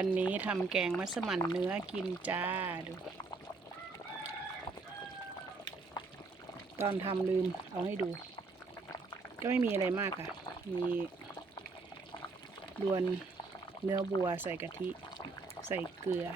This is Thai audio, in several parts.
วันนี้ทำแกงมัสมั่นเนื้อกินจ้าดู ตอนทำลืมเอาให้ดู ก็ไม่มีอะไรมากค่ะ มีรวนเนื้อบัวใส่กะทิ ใส่เกลือ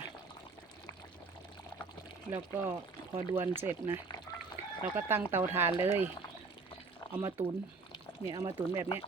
แล้วก็พอดวนเสร็จนะ เราก็ตั้งเตาถ่านเลย เอามาตุนเนี่ยเอามาตุนแบบเนี้ย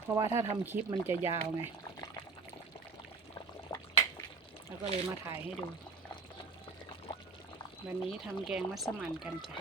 เพราะว่าถ้าทำคลิปมันจะยาวไง แล้วก็เลยมาถ่ายให้ดู วันนี้ทำแกงมัสมั่นกันจ้ะ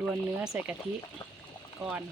รวนเนื้อใส่กะทิก่อน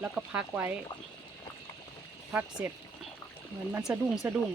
แล้วก็พักไว้ พักเสร็จ เหมือนมันสะดุ้งสะดุ้ง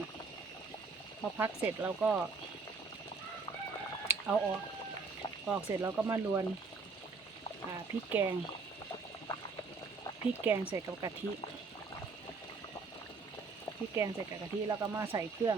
พอพักเสร็จเราก็ เอาออกออกเสร็จเราก็มารวนพริกแกงพริกแกงใส่กับกะทิ พริกแกงใส่กับกะทิแล้วก็มาใส่เครื่อง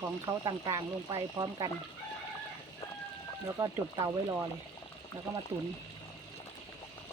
ของเขาต่างๆ ลงไปพร้อมกัน แล้วก็จุดเตาไว้รอเลย แล้วก็มาตุน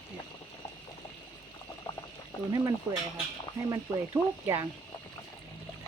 เนี่ยตุนให้มันเปื่อยค่ะ ให้มันเปื่อยทุกอย่าง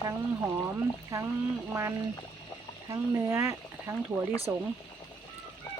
ทั้งหอม ทั้งมัน ทั้งเนื้อ ทั้งถั่วลิสง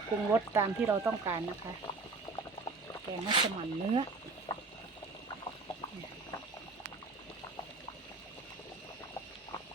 ปรุงรสตามที่เราต้องการนะคะ แกงมัสมั่นเนื้อ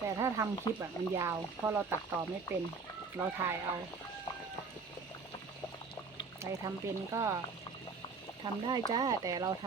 แต่ถ้าทำคลิปอะมันยาว เพราะเราตัดต่อไม่เป็น เราถ่ายเอา ใครทำเป็นก็ทำได้จ้า แต่เราท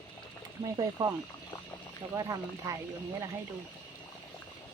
ำไม่ค่อยคล่อง เราก็ทำถ่ายอยู่างนี้แหละให้ดู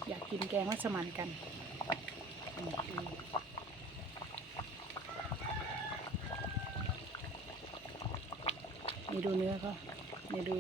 อยากกินแกงมัสมั่นกันนี่ดูนี่ดูเนื้อเขานี่ดู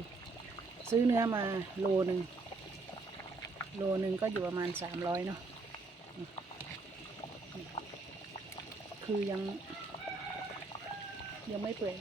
ซื้อเนื้อมาโลหนึ่ง โลหนึ่งก็อยู่ประมาณสามร้อยเนาะคือยัง ยังไม่เปื่อย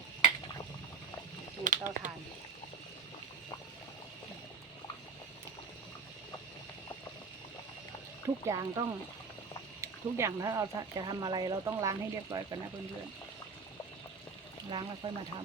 ดูเตาถ่านทุกอย่างต้องทุกอย่างถ้าเราจะทำอะไรเราต้องล้างให้เรียบร้อยก่อนนะเพื่อนๆล้างแล้วค่อยมาทำ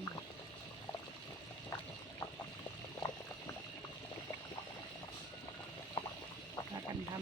พากัน ท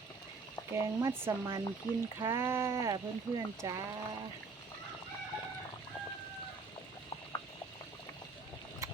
ำแกงมัสมันกินค่ะ เพื่อนๆจ้า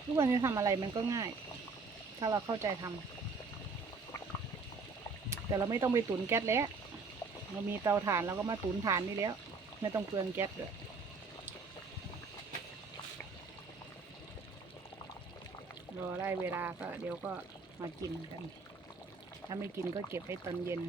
ทุกวันนี้ทำอะไรมันก็ง่าย ถ้าเราเข้าใจทำแต่เราไม่ต้องไปตุนแก๊สแล้วเรามีเตาถ่านเราก็มาตุนถ่านนี่แล้ว ไม่ต้องเปลืองแก๊สเลยรอได้เวลาก็เดี๋ยวก็มากินกัน ถ้าไม่กินก็เก็บไว้ตอนเย็น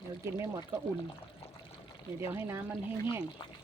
เดี๋ยวกินไม่หมดก็อุ่น เดี๋ยวเดี๋ยวให้น้ำมันแห้งๆ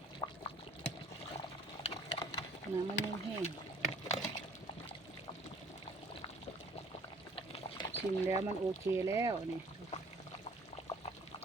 น้ำมันแห้งๆ ชิมแล้วมันโอเคแล้วนี่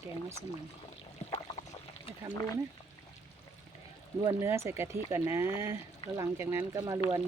แกงมัสมั่นจะทำดูนะรวนเนื้อใส่กะทิก่อนนะ แล้วหลังจากนั้นก็มารวน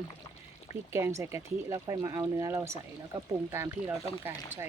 พริกแกงใส่กะทิ แล้วค่อยมาเอาเนื้อเราใส่ แล้วก็ปรุงตามที่เราต้องการใส่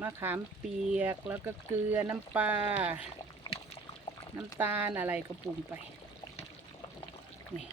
มะขามเปียกแล้วก็เกลือน้ำปลา น้ำตาลอะไรก็ปรุงไปนี่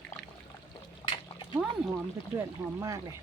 หอมหอมเพื่อนๆหอมมากเลย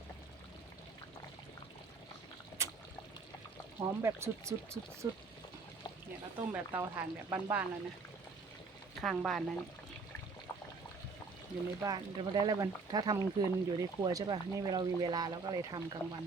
หอมแบบสุดสุดสุดสุดๆเนี่ยเราต้มแบบเตาถ่านแบบบ้านๆแล้วนะ ข้างบ้านนั้นอยู่ในบ้านเดี๋ยวมาได้แล้วมันถ้าทำกลางคืนอยู่ในครัวใช่ป่ะ นี่เวลามีเวลาเราก็เลยทำกลางวัน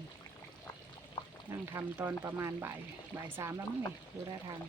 ทำตอนประมาณบ่ายบ่ายสามแล้วมั้งนี่ดูท่าทาง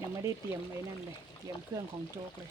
ยังไม่ได้เตรียมไว้นั่นเลย เตรียมเครื่องของโจ๊กเลย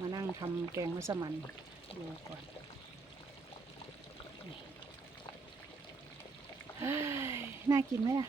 มานั่งทำแกงมัสมั่นดูก่อนน่ากินไหมล่ะ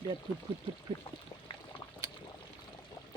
เดือดผุดผุดผุดผุด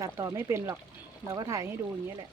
ตัดต่อไม่เป็นหรอก เราก็ถ่ายให้ดูอย่างนี้แหละ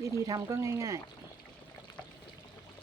วิธีทำก็ง่าย ๆ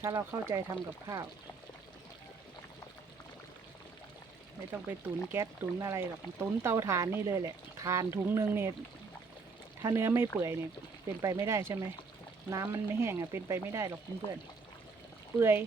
ถ้าเราเข้าใจทำกับข้าว ไม่ต้องไปตุนแก๊สตุนอะไรหรอกตุนเตาถ่านนี่เลยแหละถ่านถุงนึงเนี่ยถ้าเนื้อไม่เปื่อยเนี่ยเป็นไปไม่ได้ใช่ไหมน้ำมันไม่แห้งอะเป็นไปไม่ได้หรอกเพื่อนๆเปื่อย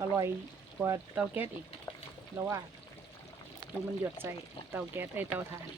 อร่อยกว่าเตาแก๊สอีกแล้วว่าดูมันหยดใส่เตาแก๊สไอเตาถ่าน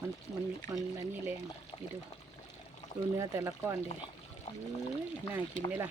มันมันมันอันนี้แรงนี่ดูดูเนื้อแต่ละก้อนดิเอ้ยน่ากินไหมล่ะ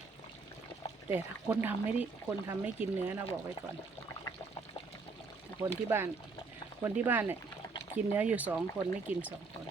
แต่ถ้าคนทำไม่ได้คนทำไม่กินเนื้อนะบอกไว้ก่อน คนที่บ้าน คนที่บ้านเนี่ยกินเนื้ออยู่สองคนไม่กินสองคน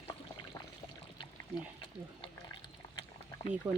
เนี่ยมีคน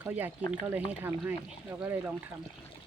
เขาอยากกินเขาเลยให้ทำให้ เราก็เลยลองท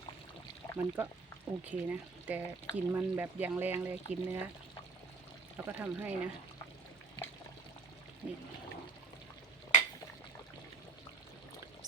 ำมันก็โอเคนะ แต่กินมันแบบอย่างแรงเลยกินเนื้อเราก็ทำให้นะนี่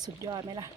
สุดยอดไหมล่ะ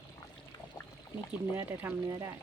ไม่กินเนื้อแต่ทำเนื้อได้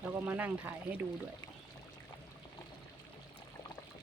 แล้วก็มานั่งถ่ายให้ดูด้วย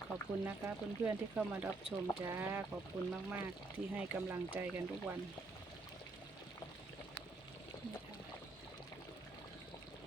ขอบคุณนะคะเพื่อนๆที่เข้ามารับชมจ้า ขอบคุณมากๆ ที่ให้กำลังใจกันทุกวัน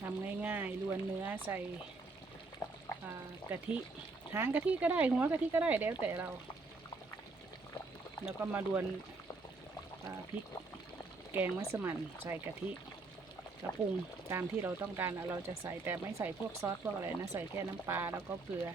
ทำง่ายๆลวนเนื้อใส่กะทิหางกะทิก็ได้หัวกะทิก็ได้แล้วแต่เรา แล้วก็มาลวนพริกแกงมัสมั่นใส่กะทิ แล้วปรุงตามที่เราต้องการเราจะใส่แต่ไม่ใส่พวกซอสพวกอะไรนะใส่แค่น้ำปลาแล้วก็เกลือ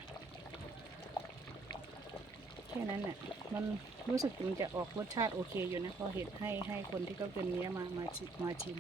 แค่นั้นน่ะมันรู้สึกมันจะออกรสชาติโอเคอยู่นะพอเห็ดให้ให้คนที่เขาเป็นเนี้ยมามาชิมมาชิม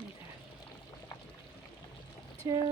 นี่ค่ะเชื่อ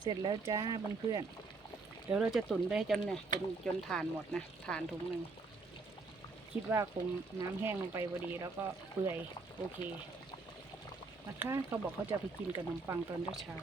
เสร็จแล้วจ้าเพื่อนๆเดี๋ยวเราจะตุนไปให้จนเนี่ยจนจนทานหมดนะทานถุงหนึ่งคิดว่าคงน้ำแห้งลงไปพอดีแล้วก็เปื่อยโอเค นะคะ เขาบอกเขาจะไปกินกับขนมปังตอนเช้า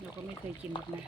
เราก็ไม่เคยกินหรอกนะ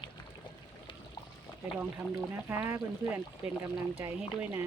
ไปลองทำดูนะคะ เพื่อนๆ เป็นกำลังใจให้ด้วยนะ